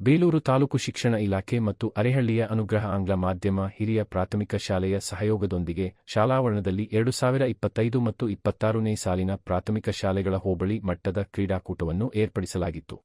ಬೇಲೂರು ತಾಲೂಕು ಶಿಕ್ಷಣ ಇಲಾಖೆ ಮತ್ತು ಅರೆಹಳ್ಳಿಯ ಅನುಗ್ರಹ ಆಂಗ್ಲ ಮಾಧ್ಯಮ ಹಿರಿಯ ಪ್ರಾಥಮಿಕ ಶಾಲೆಯ ಸಹಯೋಗದೊಂದಿಗೆ ಶಾಲಾವರಣದಲ್ಲಿ ಎರಡು ಸಾವಿರ ಇಪ್ಪತ್ತೈದು ಮತ್ತು ಇಪ್ಪತ್ತಾರನೇ ಸಾಲಿನ ಪ್ರಾಥಮಿಕ ಶಾಲೆಗಳ ಹೋಬಳಿ ಮಟ್ಟದ ಕ್ರೀಡಾಕೂಟವನ್ನು ಏರ್ಪಡಿಸಲಾಗಿತ್ತು.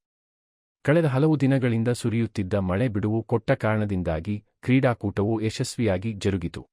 ಕಳೆದ ಹಲವು ದಿನಗಳಿಂದ ಸುರಿಯುತ್ತಿದ್ದ ಮಳೆ ಬಿಡುವು ಕೊಟ್ಟ ಕಾರಣದಿಂದಾಗಿ ಕ್ರೀಡಾಕೂಟವು ಯಶಸ್ವಿಯಾಗಿ ಜರುಗಿತು.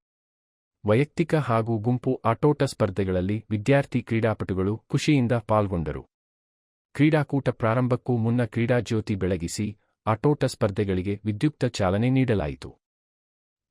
ವೈಯಕ್ತಿಕ ಹಾಗೂ ಗುಂಪು ಆಟೋಟ ಸ್ಪರ್ಧೆಗಳಲ್ಲಿ ವಿದ್ಯಾರ್ಥಿ ಕ್ರೀಡಾಪಟುಗಳು ಖುಷಿಯಿಂದ ಪಾಲ್ಗೊಂಡರು. ಕ್ರೀಡಾಕೂಟ ಪ್ರಾರಂಭಕ್ಕೂ ಮುನ್ನ ಕ್ರೀಡಾಜ್ಯೋತಿ ಬೆಳಗಿಸಿ ಆಟೋಟ ಸ್ಪರ್ಧೆಗಳಿಗೆ ವಿದ್ಯುಕ್ತ ಚಾಲನೆ ನೀಡಲಾಯಿತು.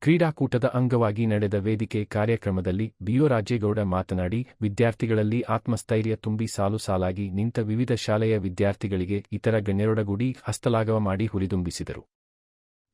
ಕ್ರೀಡಾಕೂಟದ ಅಂಗವಾಗಿ ನಡೆದ ವೇದಿಕೆ ಕಾರ್ಯಕ್ರಮದಲ್ಲಿ ಬಿಯೋ ರಾಜೇಗೌಡ ಮಾತನಾಡಿ, ವಿದ್ಯಾರ್ಥಿಗಳಲ್ಲಿ ಆತ್ಮಸ್ಥೈರ್ಯ ತುಂಬಿ ಸಾಲು ಸಾಲಾಗಿ ನಿಂತ ವಿವಿಧ ಶಾಲೆಯ ವಿದ್ಯಾರ್ಥಿಗಳಿಗೆ ಇತರ ಗಣ್ಯರೊಡಗೂಡಿ ಹಸ್ತಲಾಘವ ಮಾಡಿ ಹುರಿದುಂಬಿಸಿದರು.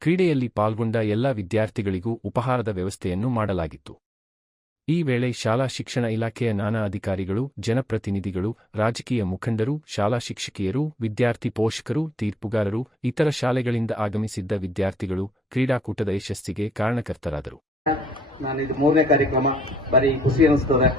ಕ್ರೀಡೆಯಲ್ಲಿ ಪಾಲ್ಗೊಂಡ ಎಲ್ಲ ವಿದ್ಯಾರ್ಥಿಗಳಿಗೂ ಉಪಹಾರದ ವ್ಯವಸ್ಥೆಯನ್ನು ಮಾಡಲಾಗಿತ್ತು. ಈ ವೇಳೆ ಶಾಲಾ ಶಿಕ್ಷಣ ಇಲಾಖೆಯ ನಾನಾ ಅಧಿಕಾರಿಗಳು, ಜನಪ್ರತಿನಿಧಿಗಳು, ರಾಜಕೀಯ ಮುಖಂಡರು, ಶಾಲಾ ಶಿಕ್ಷಕಿಯರು, ವಿದ್ಯಾರ್ಥಿ ಪೋಷಕರು, ತೀರ್ಪುಗಾರರು, ಇತರ ಶಾಲೆಗಳಿಂದ ಆಗಮಿಸಿದ್ದ ವಿದ್ಯಾರ್ಥಿಗಳು ಕ್ರೀಡಾಕೂಟದ ಯಶಸ್ಸಿಗೆ ಕಾರಣಕರ್ತರಾದರು. ನಾನು ಇದು ಮೂರನೇ ಕಾರ್ಯಕ್ರಮ ಬರೀ ಖುಷಿ ಅನಿಸ್ತದೆ.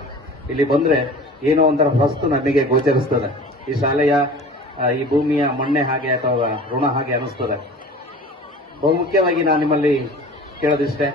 ಇಲ್ಲಿ ಬಂದ್ರೆ ಏನೋ ಒಂಥರ ಹೊಸ್ತು ನನಗೆ ಗೋಚರಿಸ್ತದೆ. ಈ ಶಾಲೆಯ ಈ ಭೂಮಿಯ ಮಣ್ಣೆ ಹಾಗೆ ಅಥವಾ ಋಣ ಹಾಗೆ ಅನಿಸ್ತದೆ. ಬಹುಮುಖ್ಯವಾಗಿ ನಾನು ನಿಮ್ಮಲ್ಲಿ ಕೇಳೋದಿಷ್ಟೇ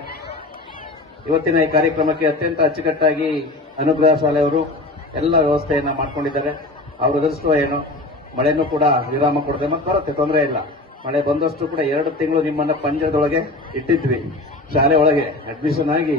ಇವತ್ತಿನ ಈ ಕಾರ್ಯಕ್ರಮಕ್ಕೆ ಅತ್ಯಂತ ಅಚ್ಚುಕಟ್ಟಾಗಿ ಅನುಗ್ರಹ ಶಾಲೆಯವರು ಎಲ್ಲ ವ್ಯವಸ್ಥೆಯನ್ನ ಮಾಡ್ಕೊಂಡಿದ್ದಾರೆ. ಅವರು ಎದುರಿಸುವ ಏನು, ಮಳೆನೂ ಕೂಡ ವಿರಾಮ ಕೊಡದೆ ಮತ್ತೆ ಬರುತ್ತೆ, ತೊಂದರೆ ಇಲ್ಲ. ಮಳೆ ಬಂದಷ್ಟು ಕೂಡ ಎರಡು ತಿಂಗಳು ನಿಮ್ಮನ್ನ ಪಂಜರದೊಳಗೆ ಇಟ್ಟಿದ್ವಿ. ಶಾಲೆ ಒಳಗೆ ಅಡ್ಮಿಷನ್ ಆಗಿ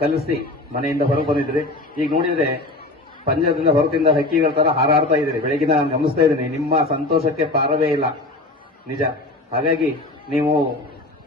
ಕಲಿಸಿ ಮನೆಯಿಂದ ಹೊರಗೆ ಬಂದಿದ್ರಿ ಈಗ ನೋಡಿದ್ರೆ ಪಂಜರದಿಂದ ಹೊರತಿಂದ ಹಕ್ಕಿಗಳ ತರ ಹಾರಾಡ್ತಾ ಇದ್ದೀರಿ. ಬೆಳಗ್ಗೆ ನಾನು ಗಮನಿಸ್ತಾ ಇದ್ದೀನಿ. ನಿಮ್ಮ ಸಂತೋಷಕ್ಕೆ ಪಾರವೇ ಇಲ್ಲ. ನಿಜ. ಹಾಗಾಗಿ ನೀವು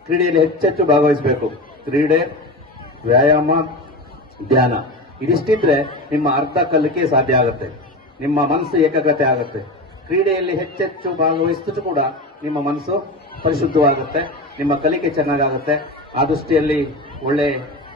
ಕ್ರೀಡೆಯಲ್ಲಿ ಹೆಚ್ಚೆಚ್ಚು ಭಾಗವಹಿಸಬೇಕು. ಕ್ರೀಡೆ ವ್ಯಾಯಾಮ, ಧ್ಯಾನ. ಇದಿಷ್ಟಿದ್ರೆ ನಿಮ್ಮ ಅರ್ಧ ಕಲಿಕೆ ಸಾಧ್ಯ ಆಗುತ್ತೆ. ನಿಮ್ಮ ಮನಸ್ಸು ಏಕಾಗ್ರತೆ ಆಗುತ್ತೆ. ಕ್ರೀಡೆಯಲ್ಲಿ ಹೆಚ್ಚೆಚ್ಚು ಭಾಗವಹಿಸಿದ್ರು ಕೂಡ ನಿಮ್ಮ ಮನಸ್ಸು ಪರಿಶುದ್ಧವಾಗುತ್ತೆ, ನಿಮ್ಮ ಕಲಿಕೆ ಚೆನ್ನಾಗಾಗುತ್ತೆ. ಆ ದೃಷ್ಟಿಯಲ್ಲಿ ಒಳ್ಳೆ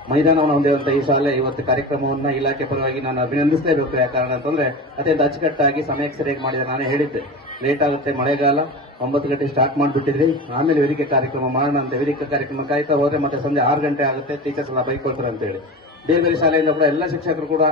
ಮೈದಾನವನ್ನು ಹೊಂದಿರುವಂತಹ ಈ ಶಾಲೆ ಇವತ್ತು ಕಾರ್ಯಕ್ರಮವನ್ನು ಇಲಾಖೆ ಪರವಾಗಿ ನಾನು ಅಭಿನಂದಿಸಲೇಬೇಕು. ಯಾಕೆ ಕಾರಣ ಅಂತಂದ್ರೆ ಅತ್ಯಂತ ಅಚ್ಚುಕಟ್ಟಾಗಿ ಸಮಯಕ್ಕೆ ಸರಿಯಾಗಿ ಮಾಡಿದ. ನಾನೇ ಹೇಳಿದ್ದೆ. ಲೇಟ್ ಆಗುತ್ತೆ ಮಳೆಗಾಲ. ಒಂಬತ್ತು ಗಂಟೆ ಸ್ಟಾರ್ಟ್ ಮಾಡಿಬಿಟ್ಟಿದ್ರಿ. ಆಮೇಲೆ ವೇದಿಕೆ ಕಾರ್ಯಕ್ರಮ ಮಾಡೋಣ ಅಂತ ವೇದಿಕೆ ಕಾರ್ಯಕ್ರಮ ಕಾಯ್ತಾ ಹೋದ್ರೆ ಮತ್ತೆ ಸಂಜೆ ಆರು ಗಂಟೆ ಆಗುತ್ತೆ ಟೀಚರ್ಸ್ ಎಲ್ಲ ಬೈಕೊಳ್ತಾರೆ ಅಂತ ಹೇಳಿ ಬೇರೆ ಬೇರೆ ಶಾಲೆಯಿಂದ ಕೂಡ ಎಲ್ಲ ಶಿಕ್ಷಕರು ಕೂಡ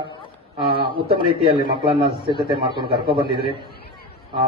ಉತ್ತಮ ರೀತಿಯಲ್ಲಿ ಮಕ್ಕಳನ್ನ ಸಿದ್ಧತೆ ಮಾಡ್ಕೊಂಡು ಕರ್ಕೊ ಬಂದಿದ್ರಿ.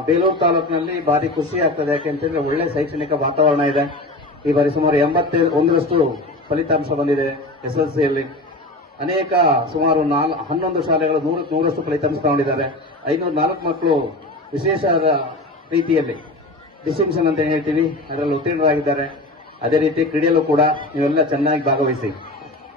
ಬೇಲೂರು ತಾಲೂಕಿನಲ್ಲಿ ಭಾರಿ ಖುಷಿ ಆಗ್ತದೆ. ಯಾಕೆಂತಂದ್ರೆ ಒಳ್ಳೆ ಶೈಕ್ಷಣಿಕ ವಾತಾವರಣ ಇದೆ. ಈ ಬಾರಿ ಸುಮಾರು ಎಂಬತ್ತೈದು, ಒಂದರಷ್ಟು ಫಲಿತಾಂಶ ಬಂದಿದೆ ಎಸ್ ಎಲ್ ಸಿಯಲ್ಲಿ ಅನೇಕ ಸುಮಾರು ನಾಲ್, ಹನ್ನೊಂದು ಶಾಲೆಗಳು ನೂರಕ್ಕೆ ನೂರಷ್ಟು ಫಲಿತಾಂಶ ತಗೊಂಡಿದ್ದಾರೆ. ಐನೂರ ನಾಲ್ಕು ಮಕ್ಕಳು ವಿಶೇಷ ರೀತಿಯಲ್ಲಿ ಡಿಸ್ಟಿಂಕ್ಷನ್ ಅಂತ ಹೇಳ್ತೀವಿ, ಅದರಲ್ಲಿ ಉತ್ತೀರ್ಣರಾಗಿದ್ದಾರೆ. ಅದೇ ರೀತಿ ಕ್ರೀಡೆಯಲ್ಲೂ ಕೂಡ ನೀವೆಲ್ಲ ಚೆನ್ನಾಗಿ ಭಾಗವಹಿಸಿ.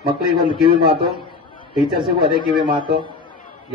ಮಕ್ಕಳಿಗೆ ಒಂದು ಕಿವಿ ಮಾತು, ಟೀಚರ್ಸಿಗೂ ಅದೇ ಕಿವಿ ಮಾತು.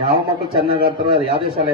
ಯಾವ ಮಕ್ಕಳು ಚೆನ್ನಾಗಿ ಆಡ್ತಾರೋ ಅದು ಯಾವುದೇ ಶಾಲೆ